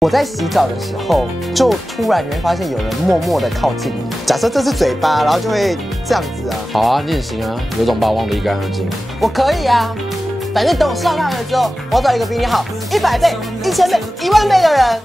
我在洗澡的时候，就突然你会发现有人默默的靠近你。假设这是嘴巴，然后就会这样子啊。好啊，你也行啊，有种把我忘得一干二净。我可以啊，反正等我上岸了之后，我要找一个比你好一百倍、一千倍、一万倍的人。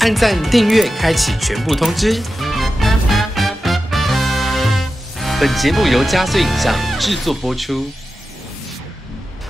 按赞、订阅、开启全部通知。本节目由加速影像制作播出。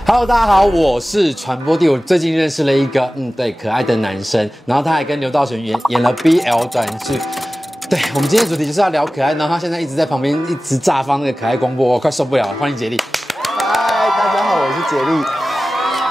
Hello，大家好，我是传播帝。我最近认识了一个，嗯，对，可爱的男生，然后他还跟刘道玄演演了 BL 短剧。对我们今天的主题就是要聊可爱，然后他现在一直在旁边一直炸放那个可爱光波，我快受不了了。欢迎杰力。嗨，大家好，我是杰力。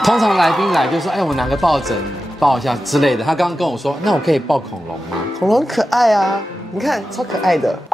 通常来宾来就说，哎，我拿个抱枕抱一下之类的。他刚刚跟我说，那我可以抱恐龙吗？恐龙可爱啊，你看超可爱的。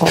哦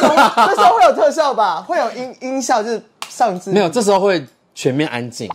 这时候会有特效吧？会有音音效，就是上次。没有，这时候会全面安静。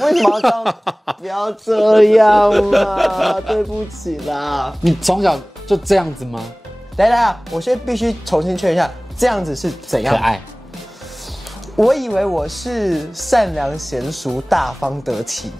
为什么要这样？不要这样嘛！对不起啦。你从小就这样子吗？等一下，我先必须重新确认一下，这样子是怎样？可爱。我以为我是善良、娴熟、大方、得体。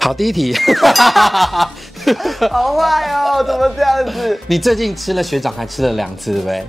好，第一题，好坏哦，怎么这样子？你最近吃了学长还吃了两次，对不对？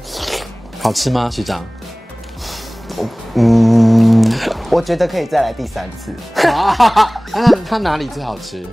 好吃吗，学长？嗯，我觉得可以再来第三次。他哪里最好吃？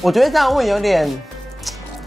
我觉得这样问有点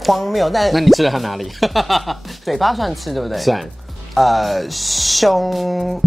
荒谬，但那你吃了他哪里？嘴巴算吃对不对？算。呃，胸，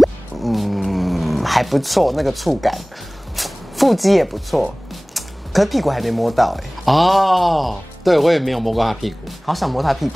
嗯，还不错，那个触感，腹肌也不错，可是屁股还没摸到哎、哦，对我也没有摸过他屁股。好想摸他屁股。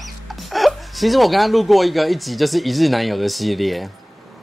其实我跟他录过一个一集，就是一日男友的系列。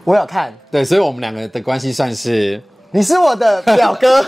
我有看，对，所以我们两个的关系算是你是我的表哥，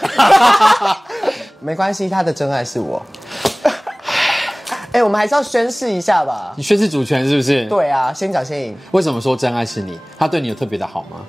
没关系，他的真爱是我。哎、我们还是要宣誓一下吧。你宣誓主权是不是？。对啊，先讲先赢，为什么说真爱是你？他对你有特别的好吗？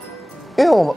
因为我们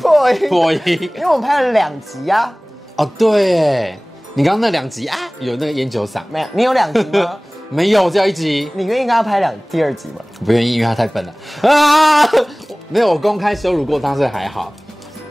破音破音。因为我们拍了两集啊，哦，对，你刚刚那两集啊，有那个烟酒嗓。没有，你有两集吗？没有，只有一集。你愿意跟他拍两第二集吗？不愿意，因为他太笨了啊！没有，我公开羞辱过他，所以还好。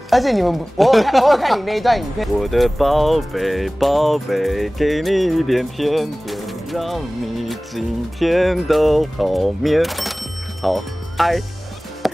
而且你们不，我有看，我有看你那一段影片，我的宝贝宝贝，给你一点甜甜，让你今天都好眠。好，爱，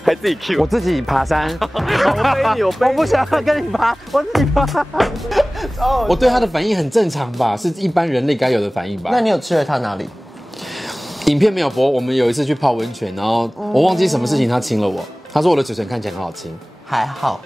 还自己 Q，我自己爬山，我背你，我背你。不想要跟你爬，我自己爬。哦，我对他的反应很正常吧，是一般人类该有的反应吧那。你有吃了他哪里？影片没有播，我们有一次去泡温泉，然后我忘记什么事情，他亲了我，他说我的嘴唇看起来很好亲。还好，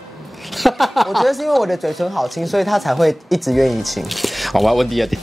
我觉得是因为我的嘴唇好亲，所以他才会一直愿意亲。好，我要问第二点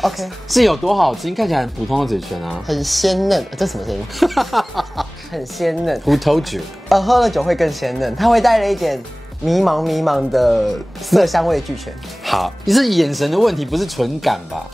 ，OK，是有多好亲？看起来很普通的嘴唇啊。很鲜嫩，这什么声音？很鲜嫩，Who told you？呃，喝了酒会更鲜嫩，它会带了一点迷茫迷茫的色香味俱全。好，你是眼神的问题，不是唇感吧？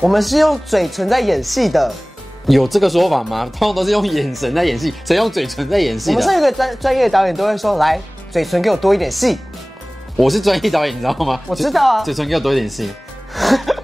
我们是用嘴唇在演戏的，有这个说法吗？通常都是用眼神在演戏，谁用嘴唇在演戏？我们这个专专业导演都会说，来，嘴唇给我多一点戏。我是专业导演，你知道吗？我知道啊嘴唇给我多一点戏。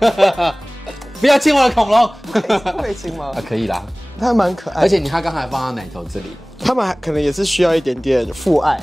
不要亲我的恐龙不可以亲吗啊，？可以啦。他蛮可爱，而且你他刚才放到奶头这里。他们还可能也是需要一点点父爱。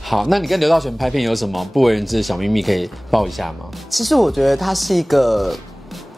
好，那你跟刘道玄拍片有什么不为人知的小秘密可以报一下吗？其实我觉得他是一个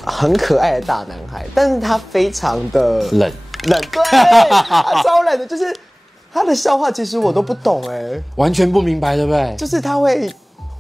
很可爱的大男孩，但是他非常的冷，冷，对，他 超冷的，就是他的笑话其实我都不懂哎，完全不明白，对不对？就是他会，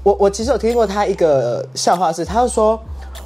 我我其实有听过他一个笑话是，他就说，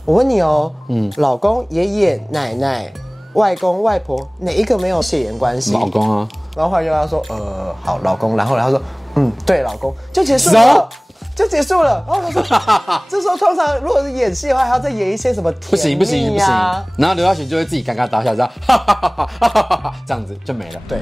我问你哦，嗯，老公、爷爷、奶奶、外公、外婆哪一个没有血缘关系？老公啊，然后后来就跟他说，呃，好，老公。然后他说，嗯，对，老公，就结束了，就结束了。然后他说，这时候通常如果是演戏的话，还要再演一些什么不行不行不行。然后刘道玄就会自己尴尬大笑，这样，哈哈哈哈哈哈，这样子就没了。对，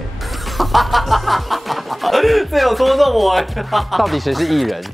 这有戳中我哎。到底谁是艺人？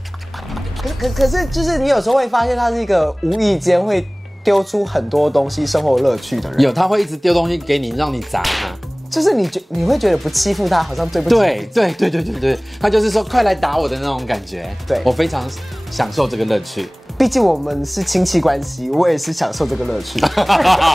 可可可是就是你有时候会发现他是一个无意间会丢出很多东西生活乐趣的人，有他会一直丢东西给你，让你砸他。就是你觉你会觉得不欺负他好像对不起对对对对对对，他就是说快来打我的那种感觉。对我非常享受这个乐趣。毕竟我们是亲戚关系，我也是享受这个乐趣。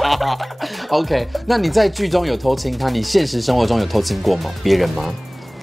OK，那你在剧中有偷亲他，你现实生活中有偷亲过吗？别人吗？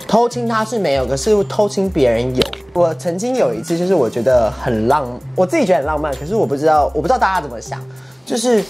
偷亲他是没有，可是偷亲别人有。我曾经有一次，就是我觉得很浪，我自己觉得很浪漫，可是我不知道，我不知道大家怎么想。就是，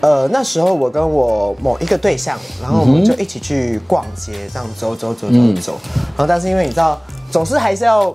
呃，那时候我跟我某一个对象，然后我们就一起去逛街，这样走走走走走。然后，但是因为你知道，总是还是要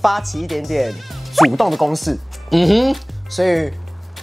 发起一点点主动的攻势。嗯哼。所以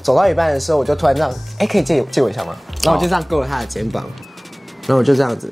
走到一半的时候，我就突然这样，哎、可以借借我一下吗？然后我就这样勾了他的肩膀，然后我就这样子，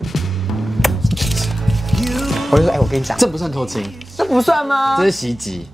我就说，哎、我跟你讲，这不算偷亲，这不算吗这？是袭击，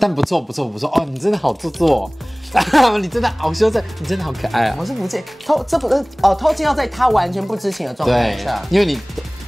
但不错不错不错哦，你真的好做作、哦，你真的好羞涩，你真的好可爱啊！我是不借偷，这不是哦，偷亲要在他完全不知情的状态下。，因为你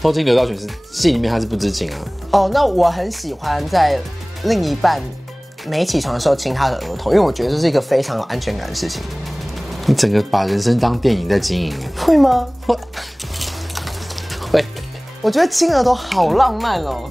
偷亲刘道全是戏里面他是不知情啊，哦，那我很喜欢在另一半没起床的时候亲他的额头，因为我觉得这是一个非常有安全感的事情。你整个把人生当电影在经营哎。会吗？会，我觉得亲额头好浪漫哦。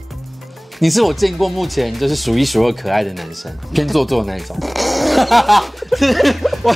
你是我见过目前就是数一数二可爱的男生，偏做作的那一种。我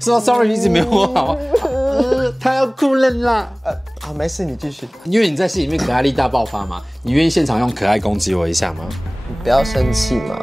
说 sorry，一直没有我好。呃他要哭了啦。呃，好，没事，你继续，因为你在戏里面可爱力大爆发嘛，你愿意现场用可爱攻击我一下吗？你不要生气嘛。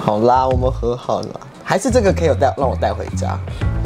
好啦，我们和好了，还是这个可以有带让我带回家，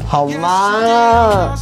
好吗？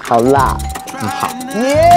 好啦，嗯，好，耶！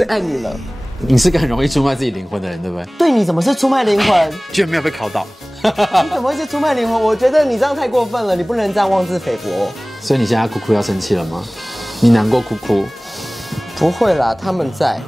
最爱你了。你是个很容易出卖自己灵魂的人，对不对？对你怎么是出卖灵魂？居然没有被考到，你怎么会是出卖灵魂？我觉得你这样太过分了，你不能这样妄自菲薄。所以你现在哭哭要生气了吗？你难过哭哭，不会啦，他们在，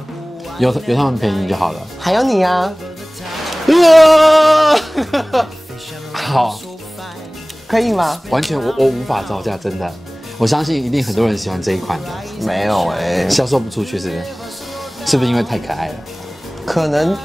有有他们陪你就好了。还有你啊，好，可以吗？完全我我无法招架，真的。我相信一定很多人喜欢这一款的，没有哎、销售不出去是不是？是不是因为太可爱了？可能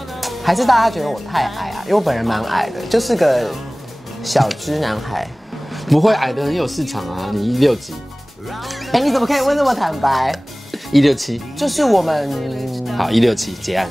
还是大家觉得我太矮啊，因为我本人蛮矮的，就是个小只男孩。不会矮的很有市场啊！你一六几，哎、你怎么可以问那么坦白？一六七，就是我们好一六七结案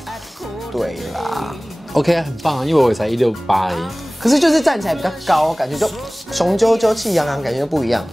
对啦，，OK 啊，很棒啊，因为我也才一六八而已。可是就是站起来比较高，感觉就雄赳赳气扬扬，感觉就不一样。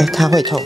哎、他会痛。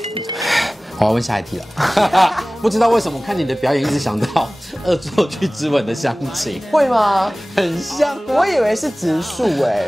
我要问下一题了，不知道为什么看你的表演一直想到《恶作剧之吻》的详情，会吗？很像。我以为是植树哎，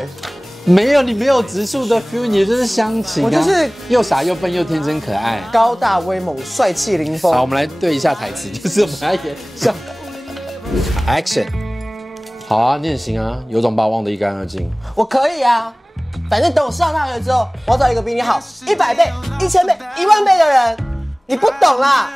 没有，你没有植树的 feel，你就是乡情、啊。我就是又傻又笨又天真可爱。高大威猛，帅气凌风。好，我们来对一下台词，就是我们来演像 action。好啊，你很行啊，有种把我忘得一干二净。我可以啊，反正等我上大学之后，我要找一个比你好一百倍、一千倍、一万倍的人。你不懂啦，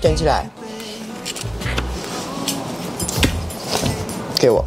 捡起来，给我。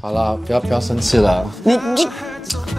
好了，不要不要生气了。你你，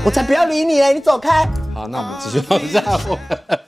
我才不要理你嘞！你走开。好，那我们继续往下问。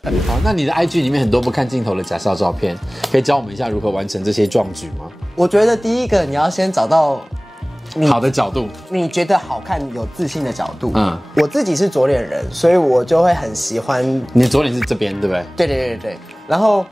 好，那你的 IG 里面很多不看镜头的假笑照片，可以教我们一下如何完成这些壮举吗？我觉得第一个你要先找到你好的角度，你觉得好看、有自信的角度。嗯嗯，我自己是左脸人，所以我就会很喜欢你的左脸是这边，对不对？对对对对对，然后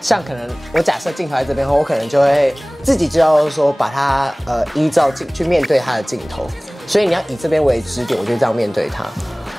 像可能我假设镜头在这边后，我可能就会自己知道说把它呃依照镜去面对它的镜头，所以你要以这边为支点，我就这样面对它。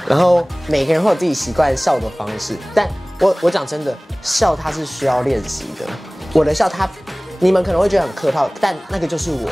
然后每个人会有自己习惯笑的方式，但我我讲真的，笑它是需要练习的。我的笑它，你们可能会觉得很客套，但那个就是我。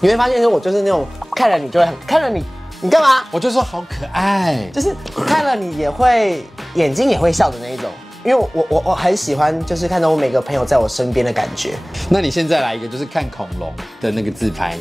你会发现说，我就是那种看了你就会很看了你，你干嘛？我就说好可爱，就是看了你也会眼睛也会笑的那一种。因为我我我很喜欢，就是看到我每个朋友在我身边的感觉。那你现在来一个，就是看恐龙的那个自拍，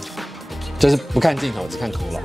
就是不看镜头，只看恐龙，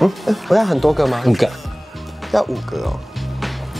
嗯，呃我要很多个吗？五个。要五个哦。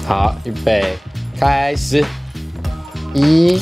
好，预备，开始，一、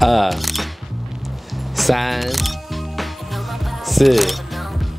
二、三、四，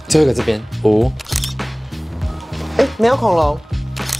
最后一个这边五哎，没有恐龙，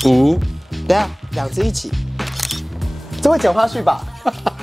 五，等下两只一起，这会剪花絮吧？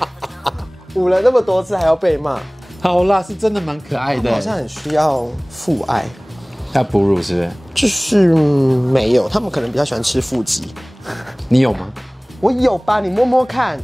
舞了那么多次还要被骂，好啦，是真的蛮可爱的好，像很需要父爱。要哺乳是不是？就是、嗯没有，他们可能比较喜欢吃腹肌。你有吗？我有吧，你摸摸看。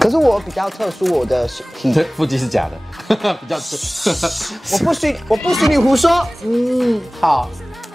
可是我比较特殊，我的体，腹肌是假的。比较 我不许我不许你胡说。嗯，好，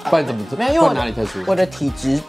不然怎么没有，因为我哪里特殊？我的体质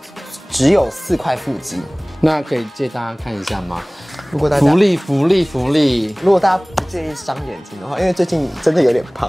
只有四块腹肌。那可以借大家看一下吗？如果大家福利福利福利，如果大家不介意伤眼睛的话，因为最近真的有点胖，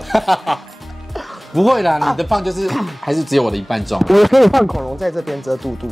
不会啦，你的胖就是 还是只有我的一半重。我可以放恐龙在这边遮肚肚。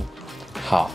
好，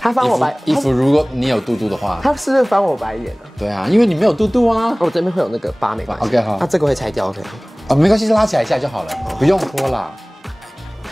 他翻我白衣服如果你有肚肚的话，他是不是翻我白眼了？对啊，因为你没有肚肚啊。我这边会有那个疤，没关系。OK，好那这个会拆掉，OK。啊，没关系，拉起来一下就好了，不用脱啦。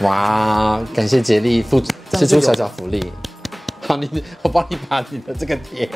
哇，感谢杰力付这样就有施出小小福利。好，你我帮你把你的这个贴，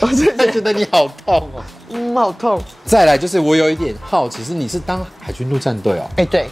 我真的觉得你好痛哦。嗯，好痛。再来就是我有一点好奇，是你是当海军陆战队哦，哎，对，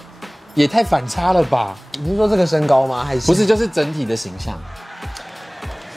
也太反差了吧？你是说这个身高吗？还是不是，就是整体的形象。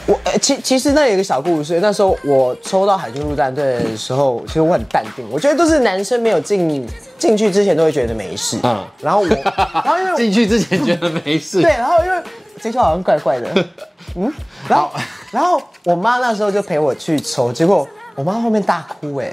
我？呃，其其实那有一个小故事。那时候我抽到海军陆战队的时候，其实我很淡定。我觉得都是男生没有进进去之前都会觉得没事。嗯嗯，然后我，然后因为我进去之前觉得没事，对，然后因为这句话好像怪怪的，嗯，然后然后我妈那时候就陪我去抽，结果我妈后面大哭哎、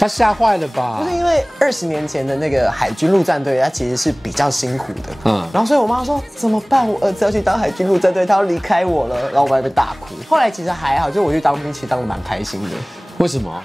他吓坏了吧不是？因为二十年前的那个海军陆战队，他其实是比较辛苦的，嗯嗯，然后所以我妈说怎么办？我儿子要去当海军陆战队，他要离开我了，然后我妈被大哭。后来其实还好，就我去当兵，其实当的蛮开心的，为什么？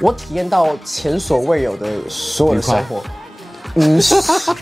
我体验到前所未有的所有的生活。嗯，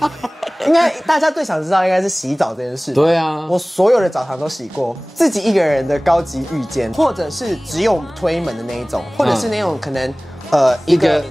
应该大家最想知道应该是洗澡这件事吧。对啊我所有的澡堂都洗过，自己一个人的高级浴间，或者是只有推门的那一种，或者是那种可能呃一个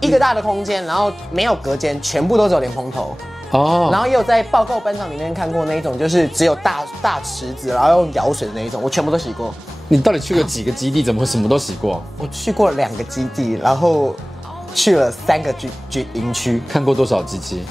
一个大的空间，然后没有隔间，全部都只有莲蓬头。哦，然后也有在报告班长里面看过那一种，就是只有大大池子，然后用舀水的那一种，我全部都洗过。你到底去过几个基地？怎么会什么都洗过？我去过两个基地，然后去了三个军军营区。看过多少鸡鸡？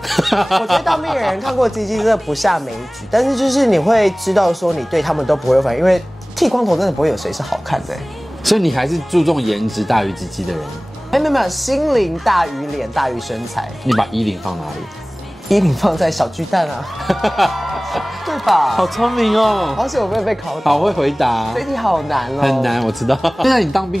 我觉得当兵的人看过鸡鸡真的不下枚举，但是就是你会知道说你对他们都不会有反应，因为剃光头真的不会有谁是好看的、欸。所以你还是注重颜值大于鸡鸡的人。哎，没有没有，心灵大于脸大于身材，你把衣领放哪里？衣领放在小巨蛋啊，对吧？好聪明哦，而且我没有被考倒，好会回答这，题好难哦，很。难，我知道。现在你当兵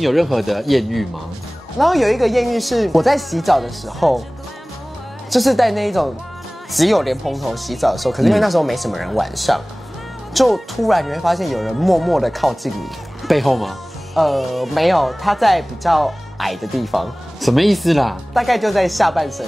有任何的艳遇吗？然后有一个艳遇是我在洗澡的时候，就是在那一种只有莲蓬头洗澡的时候，可是因为那时候没什么人，晚上就突然你会发现有人默默的靠近你。背后吗？呃，没有，他在比较矮的地方，什么意思啦？大概就在下半身。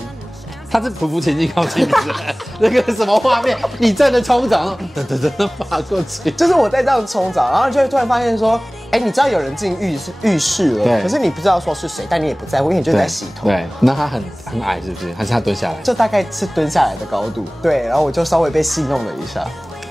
他是匍匐前进靠近 那个什么画面？你站着冲澡，噔噔噔噔爬过去。就是我在这样冲澡，然后就会突然发现说，哎，你知道有人进浴室浴室了，可是你不知道说是谁，但你也不在乎，因为你就在洗头。对，那他很很矮是不是？还是他蹲下来？就大概是蹲下来的高度，对，然后我就稍微被戏弄了一下，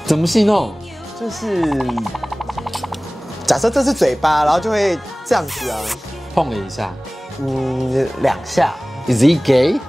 怎么戏弄？就是假设这是嘴巴，然后就会这样子啊，碰了一下。嗯，两下，Is he gay？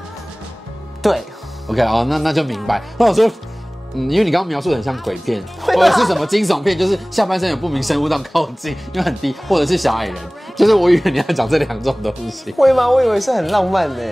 对，OK 哦，那那就明白。那我说，嗯，因为你刚刚描述的很像鬼片，或者是什么惊悚片，就是下半身有不明生物这样靠近，因为很低，或者是小矮人，就是我以为你要讲这两种东西。会吗？我以为是很浪漫呢。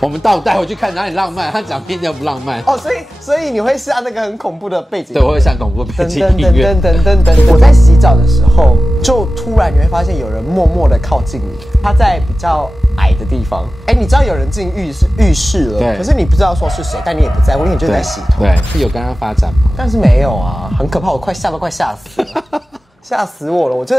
我们倒带回去看哪里浪漫，他讲片就不浪漫。哦，所以所以你会下那个很恐怖的背景对，我会下恐怖背噔景噔噔音乐。噔噔噔噔。我在洗澡的时候，就突然你会发现有人默默的靠近你，他在比较矮的地方。哎，你知道有人进浴室浴室了，对可是你不知道说是谁，但你也不在乎，因为你就在洗头。对，是有跟他发展吗？但是没有啊，很可怕，我快吓都快吓死了，吓死我了！我真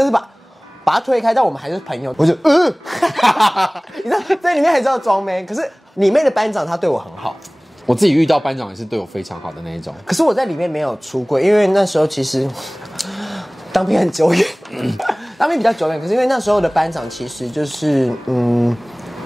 的是把把他推开，但我们还是朋友，我就嗯，你知道在里面还是要装 man，可是里面的班长他对我很好。我自己遇到班长也是对我非常好的那一种。可是我在里面没有出柜，因为那时候其实当兵很久远，当兵比较久远。可是因为那时候的班长其实就是嗯，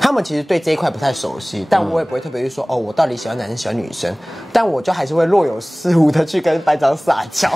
他们其实对这一块不太熟悉，但我也不会特别去说哦，我到底喜欢男生喜欢女生，但我就还是会若有似无的去跟班长撒娇。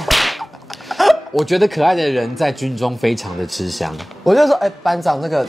我觉得可爱的人在军中非常的吃香。我就说，哎、班长那个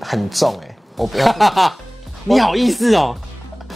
很重哎、我不要。你好意思哦？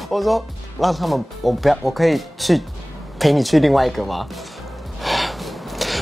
我说让他们，我不要，我可以去陪你去另外一个吗？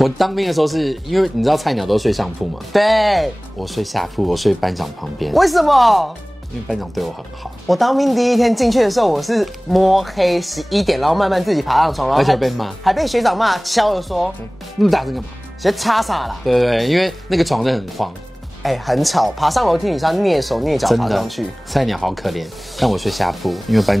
我当兵的时候是因为你知道菜鸟都睡上铺嘛，对，我睡下铺，我睡班长旁边，为什么？因为班长对我很好，我当兵第一天进去的时候，我是摸黑十一点，然后慢慢自己爬上床，然后而且还被骂还被学长骂，敲着说那么大声干嘛？学插傻啦？对对对，因为那个床真的很晃，哎、很吵，爬上楼梯你是要蹑手蹑脚爬上去。，菜鸟好可怜，但我睡下铺，因为班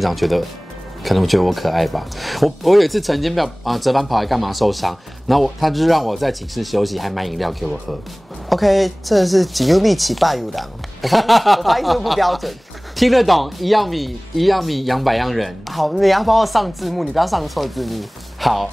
长觉得。可能我觉得我可爱吧。我我有一次曾经没有啊折返跑来干嘛受伤，然后我他就让我在寝室休息，还买饮料给我喝。OK，这是几优米起霸有狼，我发音是不标准。听得懂一样米一样米养百样人。好，你要帮我上字幕，你不要上错字幕。好，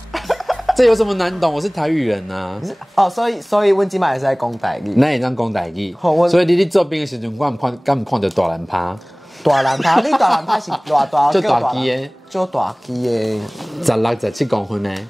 这有什么难懂？我是台语人呐、哦，所以所以温金马也是在讲台语。那也让讲台语好我。所以你你做兵的时阵，我唔看，敢唔看到大蓝趴，大蓝趴，你大蓝趴是偌大？就叫大机的，就大机的。十六十七公分呢？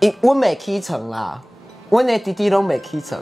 因阮未起床啦，我的弟弟拢未起床，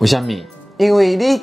为什么？因为你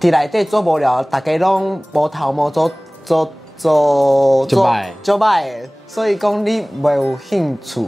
伫内底做无聊，大家拢无头毛做做做就歹就歹的，所以讲你袂有兴趣。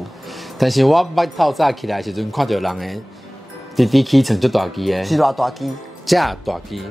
但是我捌透早起来的时阵，看到人诶，滴滴起床就大机诶，是偌大机，遮大机，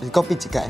你搁比一个。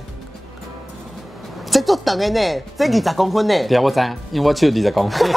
这做长的呢，这二十公分呢。对啊，我知道，因为我手二十公分，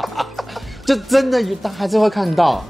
就真的有，但还是会看到，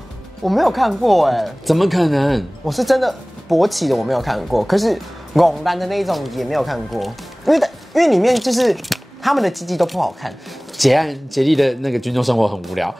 我没有看过哎，怎么可能？我是真的勃起的我没有看过，可是拱男的那一种也没有看过，因为因为里面就是他们的鸡鸡都不好看。结案杰力的那个军中生活很无聊。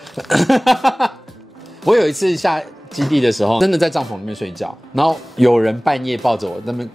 我有一次下基地的时候，真的在帐篷里面睡觉，然后有人半夜抱着我那边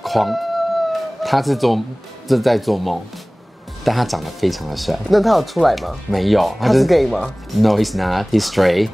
狂，他是做正在做梦，但他长得非常的帅，那他有出来吗？没有，他是 gay 吗？No, he's not. He's straight.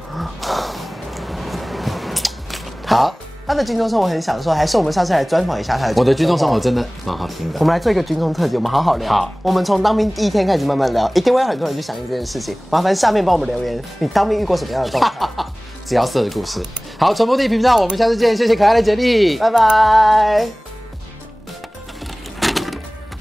好，他的军中生活很享受，还是我们下次来专访一下他的。我的军中生活，真的蛮好听的我。们来做一个军中特辑，我们好好聊。好我们从当兵第一天开始慢慢聊，一定会有很多人去响应这件事情。麻烦下面帮我们留言，你当兵遇过什么样的状态？只要色的故事。好，传播地频道，我们下次见，谢谢可爱的杰力。拜拜。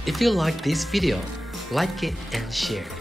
If you like this video, like it and share.